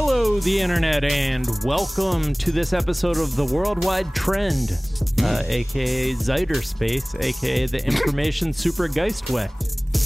Hello, the internet, and welcome to this episode of the Worldwide Trend, uh, aka ZeiterSpace, aka the Information Super Geistway.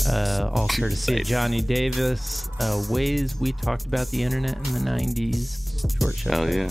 Uh, all courtesy of Johnny Davis. Uh, ways we talked about the internet in the 90s. Short show. Hell yeah.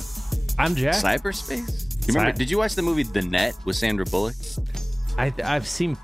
I'm Jack. Cyberspace? You remember, Cy- did you watch the movie The Net with Sandra Bullock? I, I've seen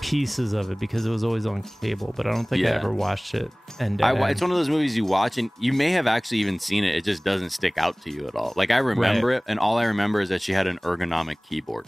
pieces of it because it was always on cable, but I don't think I ever watched it. And it's one of those movies you watch and you may have actually even seen it. It just doesn't stick out to you at all. Like I remember it, and all I remember is that she had an ergonomic keyboard.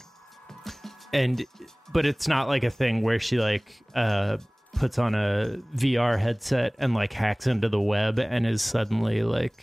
and but it's not like a thing where she like uh puts on a VR headset and like hacks into the web and is suddenly like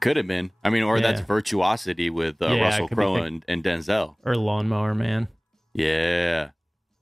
Could have been. I mean, or that's virtuosity with uh, Yeah, Russell Crowe and, and Denzel. or lawnmower man. Yeah,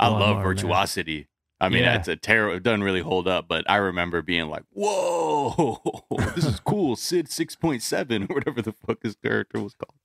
I Lawnmower love Man. virtuosity. I mean, Yeah. that's a terrible. It doesn't really hold up, but I remember being like, "Whoa, this is cool." Sid six point seven, or whatever the fuck his character was called.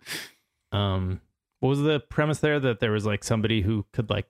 Um what was the premise there that there was like somebody who could like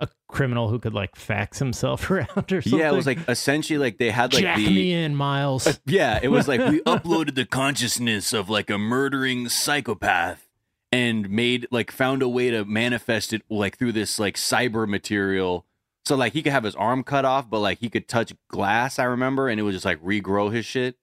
a criminal who could like fax himself around or something? Yeah, it was like essentially like they had like Jack the me in, Miles. Uh, yeah, it was like we uploaded the consciousness of like a murdering psychopath and made like found a way to manifest it like through this like cyber material. So like he could have his arm cut off, but like he could touch glass. I remember, and it would just like regrow his shit.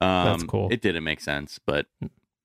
Um, That's cool. It didn't make sense, but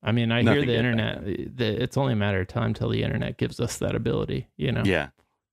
I mean, I hear the internet. The, it's only a matter of time till the internet gives us that ability. You know. yeah,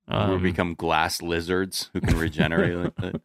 we Um, become glass lizards who can regenerate like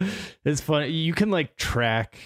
it's funny. You can like track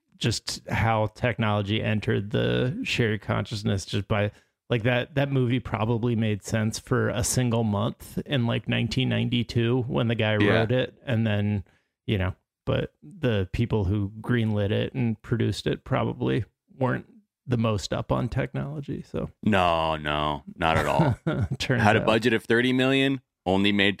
just how technology entered the shared consciousness just by like that that movie probably made sense for a single month in like 1992 when the guy Yeah. wrote it and then you know but the people who greenlit it and produced it probably weren't the most up on technology so No, no, not at all. Had a out. budget of thirty million, only made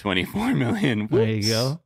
twenty four million. There you go.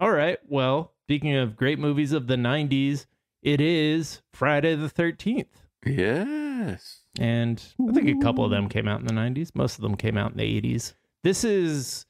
All right. Well, speaking of great movies of the 90s, it is Friday the 13th. Yes. And I think a couple of them came out in the 90s. Most of them came out in the 80s. This is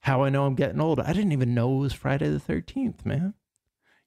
how I know I'm getting old. I didn't even know it was Friday the 13th, man.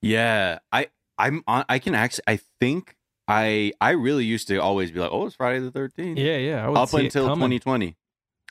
Yeah, I I'm on. I can actually. I think I I really used to always be like, oh, it's Friday the Thirteenth. Yeah, yeah. I Up until 2020.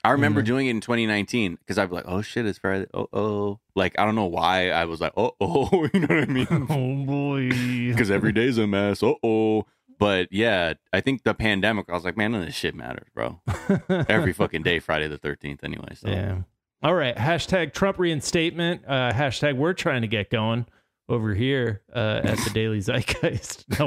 I remember Mhm. doing it in 2019 because I'd be like, oh shit, it's Friday. Oh oh. Like I don't know why I was like, oh oh. You know what I mean? Oh, boy. Because every day's a mess. Oh oh. But yeah, I think the pandemic. I was like, man, none of this shit matters, bro. Every fucking day, Friday the 13th. Anyway. So. Yeah. All right. Hashtag Trump reinstatement. Uh, hashtag we're trying to get going over here uh, at the Daily Zeitgeist. Now,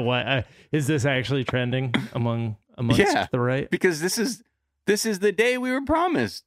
why uh, is this actually trending among amongst Yeah. the right? Because this is this is the day we were promised.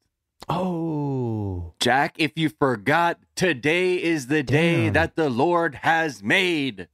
Oh, Jack, if you forgot, today is the day that the Lord has made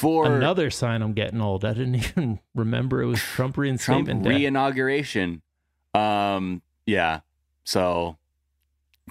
for another sign I'm getting old. I didn't even remember it was Trump Trump reinstatement day. re-inauguration. Um, yeah. So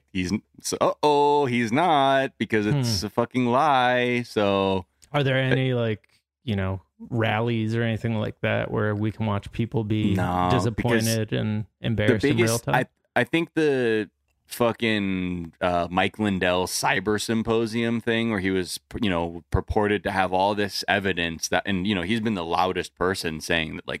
he's so oh he's not because it's Hmm. a fucking lie. So Are there any like you know rallies or anything like that where we can watch people be No, disappointed and embarrassed in real time? I I think the fucking uh, Mike Lindell cyber symposium thing where he was you know purported to have all this evidence that and you know he's been the loudest person saying that like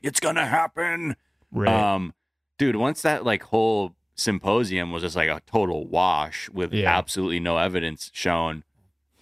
it's gonna happen right. um dude once that like whole symposium was just like a total wash with Yeah. absolutely no evidence shown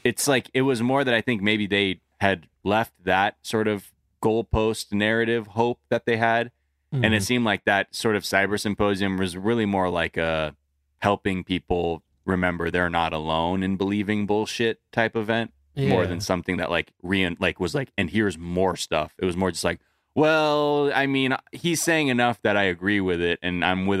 it's like it was more that i think maybe they had left that sort of goalpost narrative hope that they had and Mhm. it seemed like that sort of cyber symposium was really more like a helping people remember they're not alone in believing bullshit type event more than something that like re like was like and here's more stuff. It was more just like well i mean he's saying enough that i agree with it and i'm with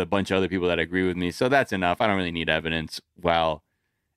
a bunch of other people that agree with me so that's enough. I don't really need evidence. While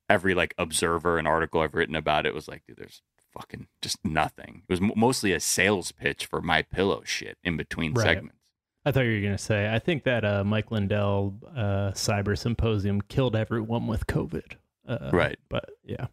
every like observer and article i've written about it was like dude there's fucking just nothing. It was m- mostly a sales pitch for my pillow shit in between Right. segments I thought you were going to say, I think that uh, Mike Lindell uh, cyber symposium killed everyone with COVID. Uh, Right. But yeah.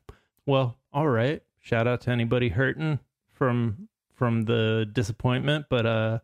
Well, all right. Shout out to anybody hurting from from the disappointment, but uh,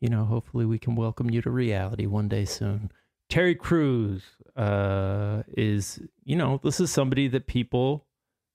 you know, hopefully we can welcome you to reality one day soon. Terry Crews uh, is, you know, this is somebody that people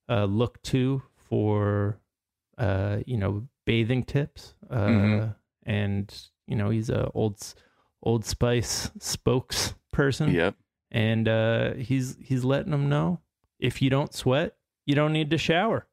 uh, look to for, uh, you know, bathing tips. uh, Mhm. And you know he's a old Old Spice spokesperson, Yep. and uh, he's he's letting them know if you don't sweat, you don't need to shower.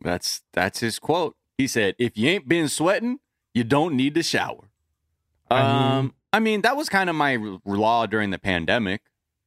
That's that's his quote. He said, "If you ain't been sweating, you don't need to shower." I um, mean- I mean, that was kind of my law during the pandemic,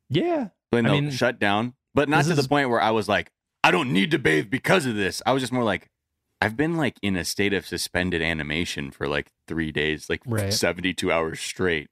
Yeah, when I mean, shutdown, but not to the is- point where I was like, "I don't need to bathe because of this." I was just more like, I've been like in a state of suspended animation for like three days, like Right. seventy-two hours straight,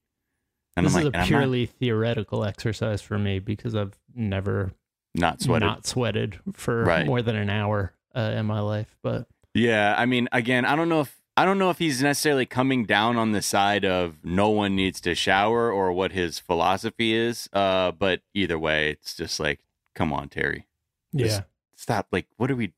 and this I'm is like, a purely theoretical exercise for me because I've never not, not sweated. not sweated for Right. more than an hour uh, in my life. But Yeah, I mean, again, I don't know if I don't know if he's necessarily coming down on the side of no one needs to shower or what his philosophy is. Uh, but either way, it's just like, come on, Terry, This- yeah, stop. Like, what are we?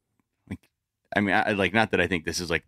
I mean, I, like, not that I think this is like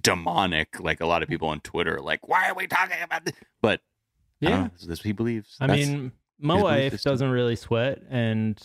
demonic, like a lot of people on Twitter, are like, why are we talking about this? But yeah. know, this is what he believes. I That's- mean, my wife system. doesn't really sweat, and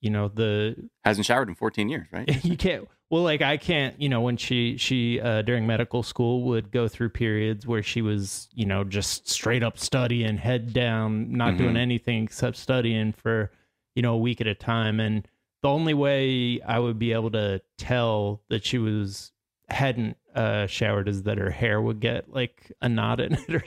you know the hasn't showered in 14 years, right? you can't. Well, like I can't. You know, when she she uh, during medical school would go through periods where she was, you know, just straight up studying, head down, not doing Mhm. anything except studying for, you know, a week at a time, and the only way I would be able to tell that she was hadn't uh showered is that her hair would get like a knot in it or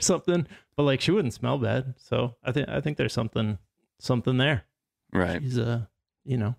something. But like she wouldn't smell bad. So i think i think there's something something there. Right. she's uh you know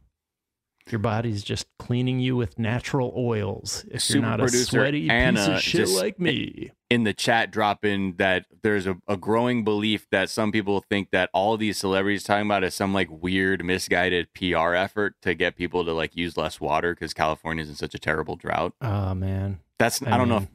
your body's just cleaning you with natural oils if Super you're not a sweaty piece of shit just- like me in the chat drop in that there's a, a growing belief that some people think that all these celebrities talking about is some like weird misguided PR effort to get people to like use less water because California's in such a terrible drought. oh man That's I, don't know. If,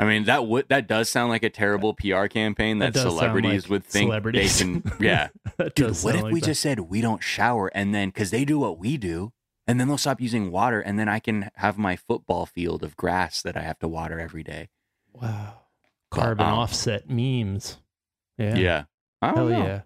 I mean that would that does sound like a terrible PR campaign That that, celebrities like would think celebrities. they can. Yeah, dude. What if sound we that. just said we don't shower and then because they do what we do. And then they'll stop using water, and then I can have my football field of grass that I have to water every day. Wow But, carbon um, offset memes yeah Yeah, I don't Hell know. yeah.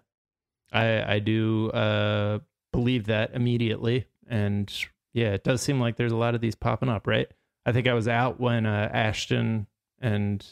I I do uh believe that immediately. And yeah, it does seem like there's a lot of these popping up, right? I think I was out when uh Ashton and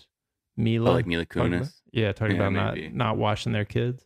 Mila Oh, like Mila talking about- Kunis. yeah, talking Yeah, about maybe. not not washing their kids.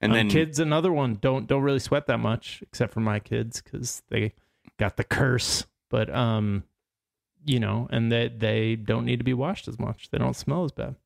And Um, then kids another one don't don't really sweat that much except for my kids cuz they got the curse. But um you know, and they they don't need to be washed as much. They don't smell as bad.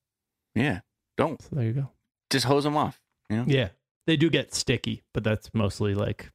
yeah, don't So there you go. just hose them off. You know, Yeah, they do get sticky, but that's mostly like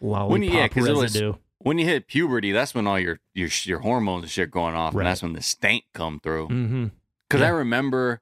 lollipop When you- yeah, it was- residue. when you hit puberty, that's when all your your your hormones and shit going off, Right. and that's when the stank come through. mm-hmm. Because I remember,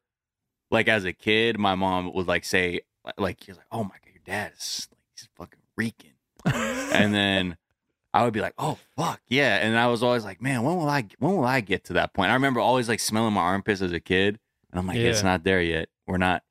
like as a kid, my mom would like say, like, "He's like, oh my god, your dad's like he's fucking reeking," and then I would be like, "Oh fuck yeah!" And I was always like, "Man, when will I when will I get to that point?" I remember always like smelling my armpits as a kid, and I'm like, Yeah. "It's not there yet. We're not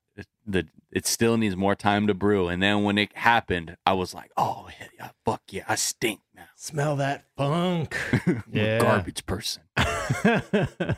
the." It still needs more time to brew. And then when it happened, I was like, "Oh yeah, fuck yeah, I stink now." Smell that funk. I'm Yeah. a garbage person. uh,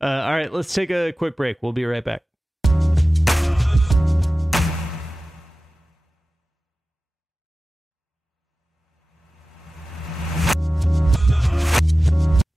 all right, let's take a quick break. We'll be right back.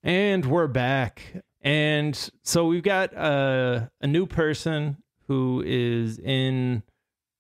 And we're back. And so we've got uh, a new person who is in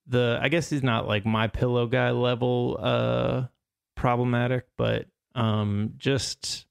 the I guess he's not like my pillow guy level uh problematic, but um just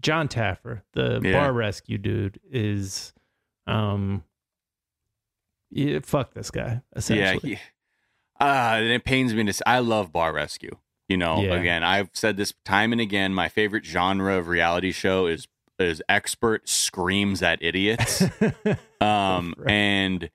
Jon Taffer, the Yeah. bar rescue dude, is um yeah, fuck this guy, Yeah, essentially. he, uh, and it pains me to. say I love bar rescue. You know, Yeah. again, I've said this time and again. My favorite genre of reality show is is expert screams at idiots. Um, Right. and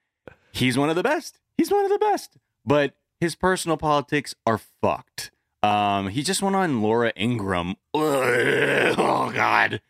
he's one of the best. He's one of the best. But his personal politics are fucked. Um, he just went on Laura Ingraham. Oh God.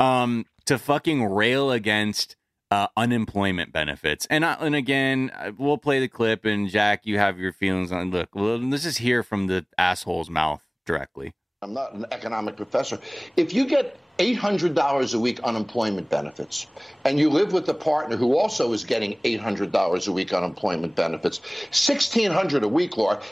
Um, to fucking rail against uh, unemployment benefits. And and again, we'll play the clip. And Jack, you have your feelings on. Look, well, just hear from the asshole's mouth directly. I'm not an economic professor. If you get $800 a week unemployment benefits, and you live with a partner who also is getting $800 a week unemployment benefits, $1,600 a week, Laura,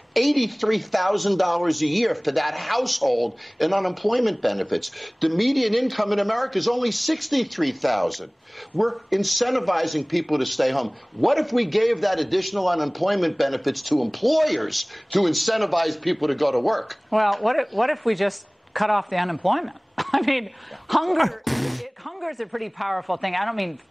$83,000 a year for that household in unemployment benefits. The median income in America is only $63,000. We're incentivizing people to stay home. What if we gave that additional unemployment benefits to employers to incentivize people to go to work? Well, what if, what if we just cut off the unemployment? I mean, hunger. It, hunger is a pretty powerful thing. I don't mean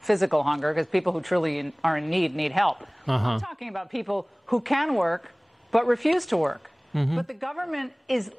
physical hunger because people who truly are in need need help. Uh-huh. I'm talking about people who can work but refuse to work. Mm-hmm. But the government is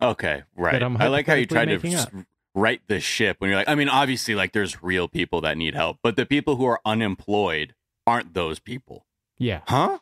okay, right. I like how you tried to right the ship when you're like, I mean, obviously, like there's real people that need help, but the people who are unemployed aren't those people. Yeah. Huh?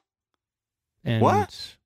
And what?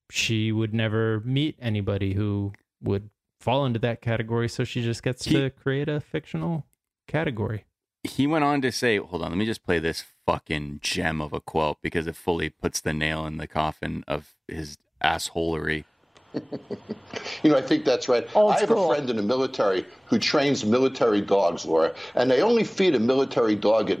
She would never meet anybody who would fall into that category, so she just gets he, to create a fictional category. He went on to say, hold on, let me just play this fucking gem of a quote because it fully puts the nail in the coffin of his assholery. you know, I think that's right. Old I have school. a friend in the military who trains military dogs, Laura, and they only feed a military dog at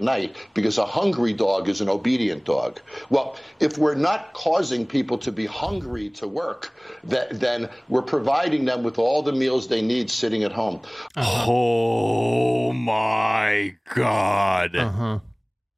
night because a hungry dog is an obedient dog. Well, if we're not causing people to be hungry to work, that, then we're providing them with all the meals they need sitting at home. Uh-huh. Oh my God. Uh-huh.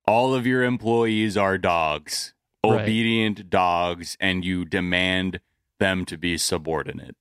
All of your employees are dogs, right. obedient dogs, and you demand – them to be subordinate.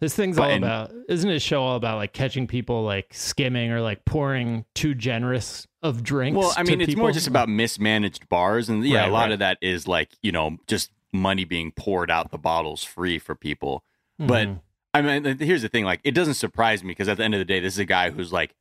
This thing's but all in, about, isn't it? Show all about like catching people like skimming or like pouring too generous of drinks. Well, I mean, it's people? more just about mismanaged bars, and yeah, right, a lot right. of that is like you know just money being poured out the bottles free for people. Mm-hmm. But I mean, here's the thing: like, it doesn't surprise me because at the end of the day, this is a guy who's like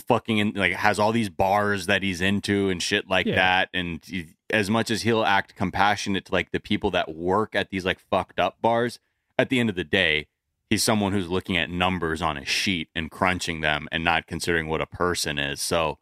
fucking in, like has all these bars that he's into and shit like yeah. that, and he, as much as he'll act compassionate to like the people that work at these like fucked up bars, at the end of the day, he's someone who's looking at numbers on a sheet and crunching them and not considering what a person is. So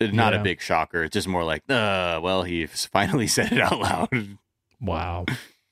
it's not yeah. a big shocker. It's just more like, uh, well, he finally said it out loud. Wow.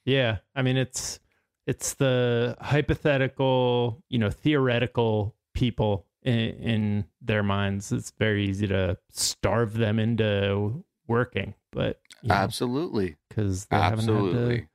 Yeah. I mean, it's it's the hypothetical, you know, theoretical people in, in their minds. It's very easy to starve them into working but absolutely because they absolutely. haven't had to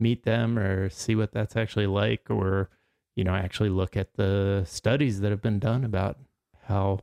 meet them or see what that's actually like or you know actually look at the studies that have been done about how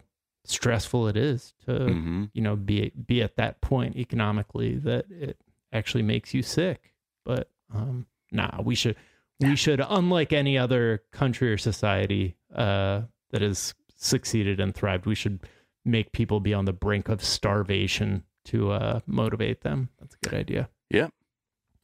stressful it is to mm-hmm. you know be be at that point economically that it actually makes you sick but um nah we should we should unlike any other country or society uh that has succeeded and thrived we should make people be on the brink of starvation to uh, motivate them. That's a good idea. Yeah.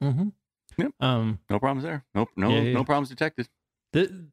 Mm-hmm. Yep. Um, no problems there. No, no, yeah, yeah. no problems detected. The,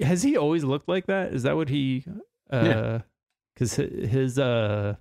has he always looked like that? Is that what he? Uh, yeah. Because his uh,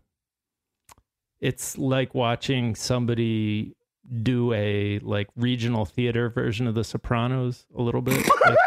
it's like watching somebody do a like regional theater version of The Sopranos a little bit. Like,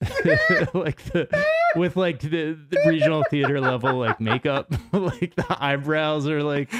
like the with like the, the, regional theater level like makeup like the eyebrows are like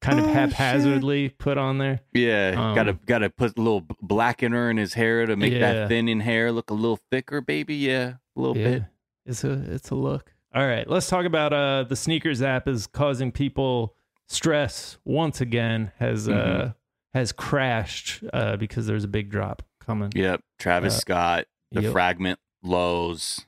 kind of oh, haphazardly shit. put on there yeah um, gotta gotta put a little blackener in his hair to make yeah. that thinning hair look a little thicker baby yeah a little yeah. bit it's a it's a look all right let's talk about uh the sneakers app is causing people stress once again has uh, mm-hmm. uh has crashed uh because there's a big drop coming yep travis uh, scott the yep. fragment lows.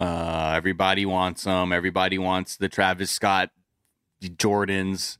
Uh, everybody wants them. Everybody wants the Travis Scott Jordans.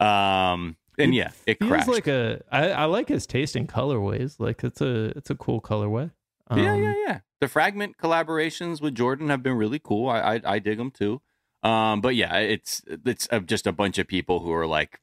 Um, and it yeah, it feels crashed. like a. I, I like his taste in colorways. Like it's a it's a cool colorway. Um, yeah, yeah, yeah. The fragment collaborations with Jordan have been really cool. I I, I dig them too. Um, but yeah, it's it's just a bunch of people who are like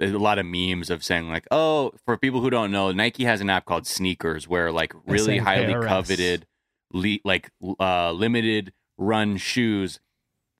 a lot of memes of saying like, oh, for people who don't know, Nike has an app called Sneakers where like really highly coveted le- like uh, limited run shoes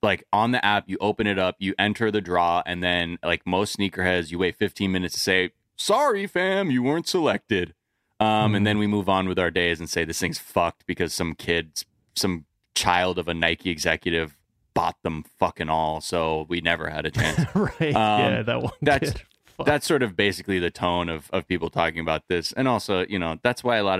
like on the app you open it up you enter the draw and then like most sneakerheads you wait 15 minutes to say sorry fam you weren't selected. Um, mm-hmm. and then we move on with our days and say this thing's fucked because some kids some child of a nike executive bought them fucking all so we never had a chance. Right. Um, yeah that one that's kid that's sort of basically the tone of, of people talking about this. And also, you know, that's why a lot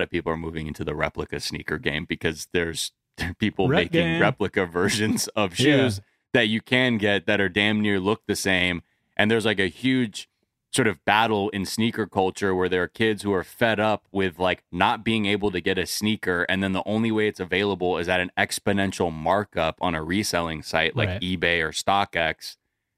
of people are moving into the replica sneaker game because there's people Rep making game. replica versions of shoes that you can get that are damn near look the same. And there's like a huge sort of battle in sneaker culture where there are kids who are fed up with like not being able to get a sneaker and then the only way it's available is at an exponential markup on a reselling site like Right. eBay or StockX.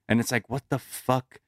And it's like, what the fuck?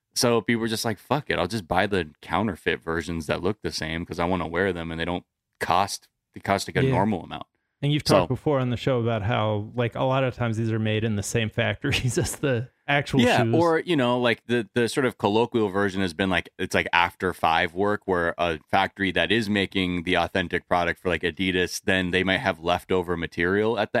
So people were just like, fuck it. I'll just buy the counterfeit versions that look the same because I want to wear them and they don't cost, they cost like a Yeah. normal amount. And you've talked So- before on the show about how, like, a lot of times these are made in the same factories as the actual yeah shoes. or you know like the the sort of colloquial version has been like it's like after five work where a factory that is making the authentic product for like adidas then they might have leftover material at the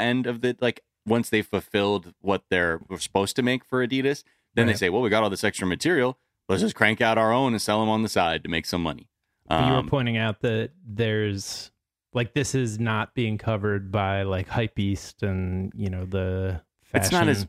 end of the like once they fulfilled what they're supposed to make for adidas then they say well we got all this extra material let's just crank out our own and sell them on the side to make some money But you were Um, pointing out that there's like this is not being covered by like Hype Beast and you know the fashion. It's not as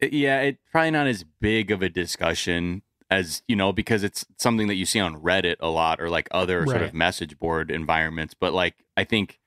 yeah, it's probably not as big of a discussion as you know because it's something that you see on Reddit a lot or like other sort of message board environments. But like I think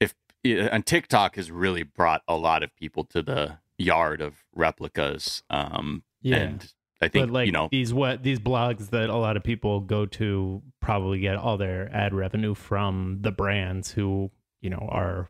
if and TikTok has really brought a lot of people to the yard of replicas. Um, yeah. and I think but like you know these what these blogs that a lot of people go to probably get all their ad revenue from the brands who you know are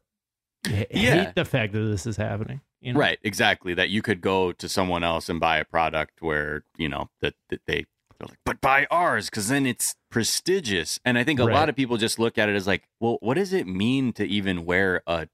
Yeah. hate the fact that this is happening. You know? Right, exactly. That you could go to someone else and buy a product where you know that, that they they're like, but buy ours because then it's prestigious. And I think a Right. lot of people just look at it as like, well, what does it mean to even wear a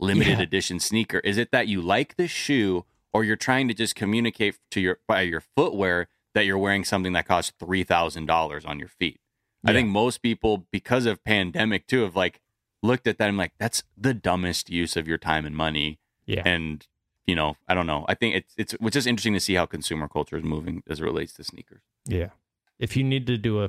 limited Yeah. edition sneaker? Is it that you like the shoe, or you're trying to just communicate to your by your footwear that you're wearing something that costs three thousand dollars on your feet? I think most people, because of pandemic too, have like looked at that and like, that's the dumbest use of your time and money Yeah. and you know i don't know i think it's it's which is interesting to see how consumer culture is moving as it relates to sneakers Yeah. If you need to do a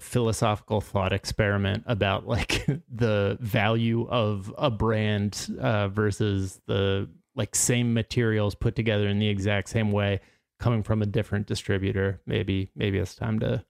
philosophical thought experiment about like the value of a brand uh, versus the like same materials put together in the exact same way coming from a different distributor, maybe maybe it's time to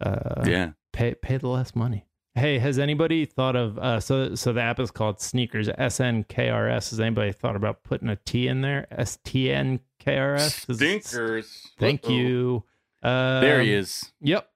uh, yeah pay pay the less money. Hey, has anybody thought of uh, so so the app is called Sneakers S N K R S? Has anybody thought about putting a T in there? S T N K R S. stinkers Thank you. Um, there he is Yep.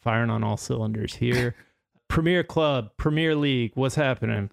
Firing on all cylinders here. Premier Club, Premier League, what's happening?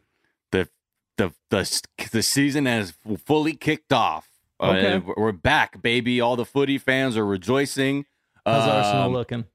The the the season has fully kicked off Uh, Okay. we're back baby all the footy fans are rejoicing How's Arsenal Um, looking?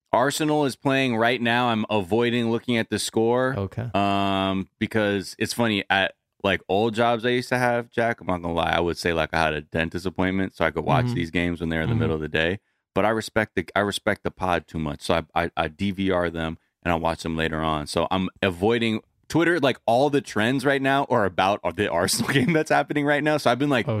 arsenal is playing right now i'm avoiding looking at the score Okay. um because it's funny at like old jobs i used to have jack i'm not gonna lie i would say like i had a dentist appointment so i could watch Mhm. these games when they're in the Mhm. middle of the day but i respect the i respect the pod too much so i i, I dvr them and i watch them later on so i'm avoiding twitter like all the trends right now are about the arsenal game that's happening right now so i've been like Oh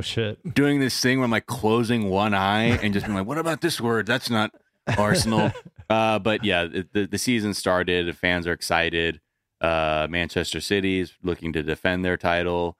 shit. doing this thing where i'm like closing one eye and just being like what about this word that's not arsenal uh, but yeah, the, the season started. The fans are excited. Uh, Manchester City's looking to defend their title.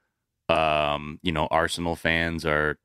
Um, you know, Arsenal fans are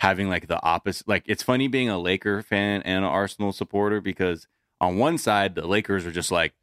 having like the opposite. Like it's funny being a Laker fan and an Arsenal supporter because on one side the Lakers are just like,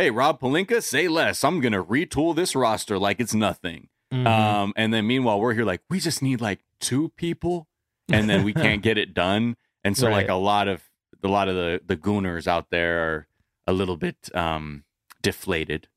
"Hey, Rob Pelinka, say less. I'm gonna retool this roster like it's nothing." Mhm. Um, and then meanwhile, we're here like we just need like two people, and then we can't get it done. And so like a lot of a lot of the the gooners out there are a little bit um deflated.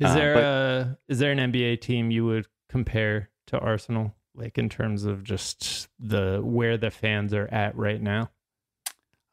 is Uh, there but- a is there an NBA team you would compare to Arsenal, like in terms of just the where the fans are at right now?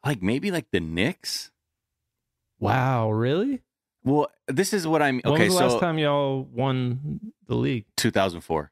like maybe like the Knicks? Wow, really? Well, this is what I'm When okay. was the So last time y'all won the league? 2004.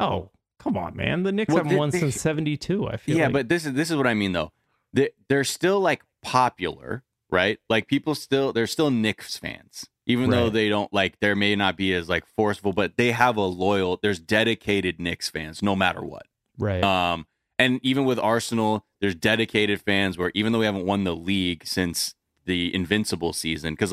Oh, come on, man. The Knicks Well, haven't they- won they- since '72. I feel Yeah, like. but this is this is what I mean though. They they're still like popular, right? Like people still they're still Knicks fans, even though they don't like there may not be as like forceful, but they have a loyal. There's dedicated Knicks fans, no matter what. right. Um, and even with Arsenal, there's dedicated fans where even though we haven't won the league since the Invincible season, because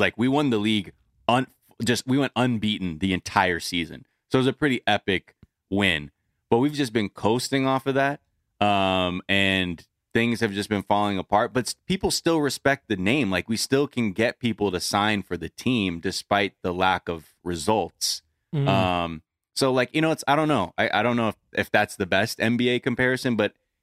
like we won the league un just we went unbeaten the entire season, so it was a pretty epic win. But we've just been coasting off of that, um, and things have just been falling apart. But people still respect the name. Like we still can get people to sign for the team despite the lack of results. Mm. Um, So like you know, it's I don't know. I, I don't know if, if that's the best NBA comparison, but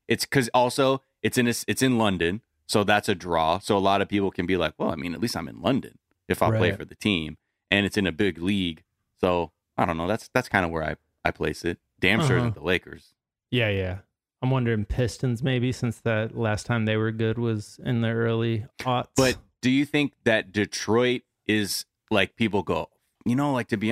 it's because also it's in a, it's in London, so that's a draw. So a lot of people can be like, well, I mean, at least I'm in London if I play for the team, and it's in a big league. So I don't know. That's that's kind of where I I place it. Damn sure Uh-huh. that the Lakers. Yeah, yeah. I'm wondering Pistons maybe since that last time they were good was in the early aughts. But do you think that Detroit is like people go? You know, like to be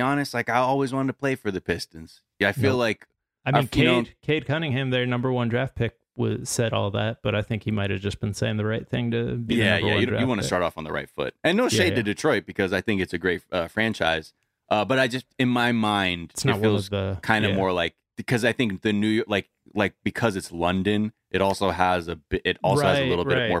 honest, like I always wanted to play for the Pistons. Yeah, I feel No. like I mean, I've- you know- Cade, Cade Cunningham, their number one draft pick, was said all that, but I think he might have just been saying the right thing to be. yeah, yeah. You, you want to start off on the right foot, and no shade yeah. to Detroit because I think it's a great uh, franchise. Uh, but I just, in my mind, It's it feels the kind of yeah. more like because I think the New York, like, like because it's London, it also has a bit. It also has a Right, little bit more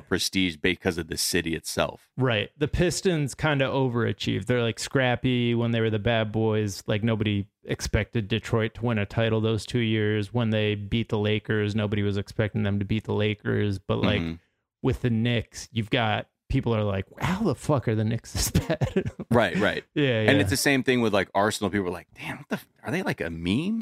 prestige because of the city itself. Right. The Pistons kind of overachieved. They're like scrappy when they were the bad boys. Like nobody expected Detroit to win a title those two years. When they beat the Lakers, nobody was expecting them to beat the Lakers. But like Mhm. with the Knicks, you've got people are like, how the fuck are the Knicks this bad? Right, right. yeah, yeah. And it's the same thing with like Arsenal. People are like, "Damn, what the, f- are they like a meme?"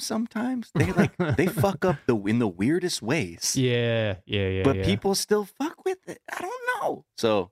Sometimes they like they fuck up the in the weirdest ways. yeah, yeah, yeah. but yeah. people still fuck with it. I don't know. So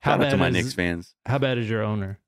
how out to my is- Knicks fans. How bad is your owner?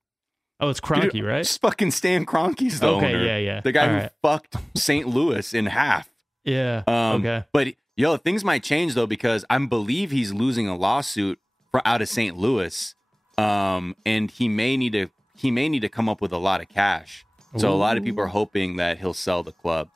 Oh, it's Kroenke, Dude, right? Just fucking Stan Kroenke's the Okay, owner. yeah, yeah. The guy All who right. fucked St. Louis in half. Yeah. Um, okay. But yo, things might change though because I believe he's losing a lawsuit out of St. Louis, um, and he may need to he may need to come up with a lot of cash. So a lot of people are hoping that he'll sell the club.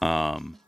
Um,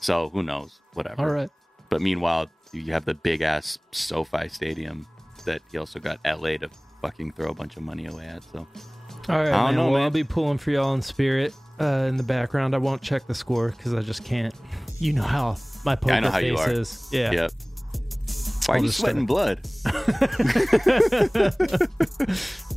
so who knows? Whatever. All right. But meanwhile, you have the big ass SoFi Stadium that he also got LA to fucking throw a bunch of money away at. So All right, I don't man. know, well, man. I'll be pulling for y'all in spirit uh, in the background. I won't check the score because I just can't. You know how my poker I know how face you are. is. Yeah. yep. Why are you sweating blood?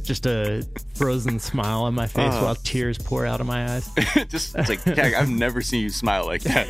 Just a frozen smile on my face Uh. while tears pour out of my eyes. Just it's like Tag, I've never seen you smile like that.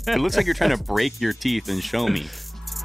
it looks like you're trying to break your teeth and show me.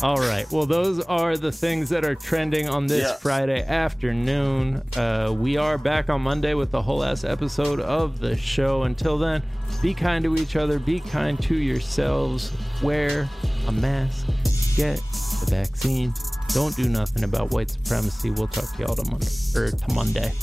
All right. Well, those are the things that are trending on this. Friday afternoon. Uh, we are back on Monday with the whole ass episode of the show. Until then, be kind to each other, be kind to yourselves, wear a mask, get the vaccine. Don't do nothing about white supremacy. We'll talk to y'all to Monday or er, to Monday.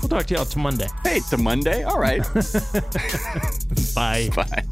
We'll talk to y'all to Monday. Hey, a Monday. All right. Bye. Bye.